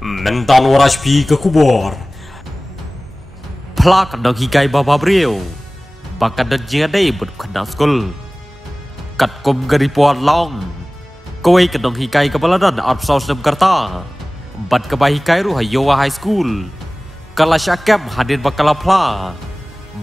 Mentan warashpi ke kubur. Plak dong higai baba brio. Bakan dan jiadai berkena skul. Kat kum garipot long. Koi ke dong higai kepaladan art saus dem karta. Bat ke bahi kai ruha yowa high school. Kala syakam hadir bakala pla.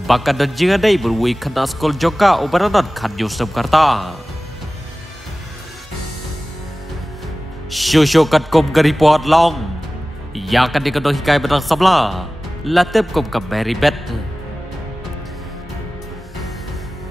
Bakan dan jiadai berwui kena skul joka ubaranan kan yusem karta. Shushu kat kum garipot long. Ya kan dia kena hikai benang sabla. Latip kum ke Mary Beth.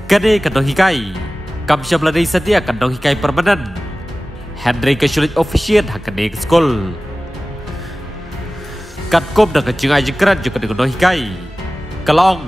Kena hikai. Kam syabla dari setia kena hikai permanen. Henry ke sulit official hak kena ke skol. Kat kum dah kecing aja keran juga hikai. Kelong.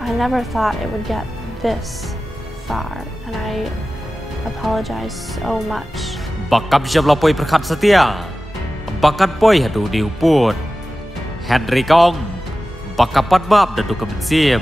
I never thought it would get this far, and I apologize so much. Bakam syabla poi perkat setia. Bakan poi hadu diuput. Henry Kong. Bakapan map dan duka mensim.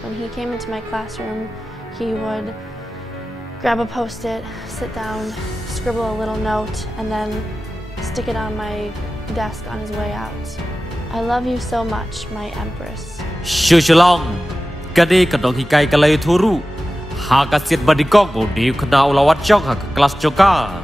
When he came into my classroom, he would grab a post it, sit down, scribble a little note, and then stick it on my desk on his way out. I love you so much, my Empress. Shushalong. Kade kadong hikai kalay turu. Haka siat badikong udiw kena ulawat chong haka kelas joka.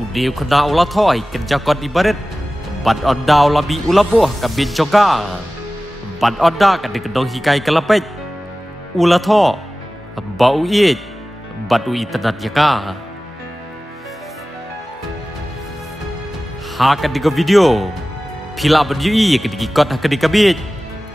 u deu khna ula thoi ken jakon ibaret ban on dau labi ula boh ka bin choka ban on da ka de kedong hikai kalapet ula tho ba u i bat u itanat yaka ha ka de video pila ban yu i ka de kot ha ka de ka bit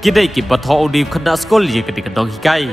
kidai ki ba tho u deu khna skol ye ka de kedong hikai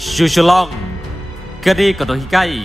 Shushalong Kade kado hikai.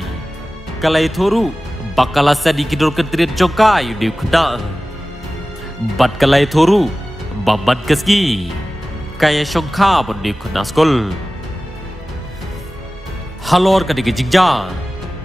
Kalai thoru Bakala sadi kidol kentrit joka yudiu kena Bat kalai thoru Bambat keski. Kaya shongka bondiu kena skol Halor kade ke jingja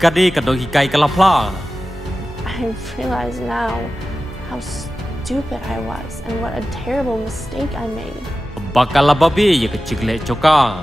Kade kado hikai kalapla I realize now how stupid I was and what a terrible mistake I made. Bakala babe ye kecik le joka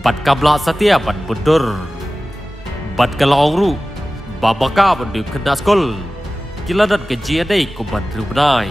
Bat kabla satia bat budur Bat kalong ru. Babaka bondiu kena skol Kiladan ke jiadai kuban rubnai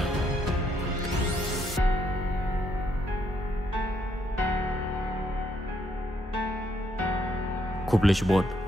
Kublish board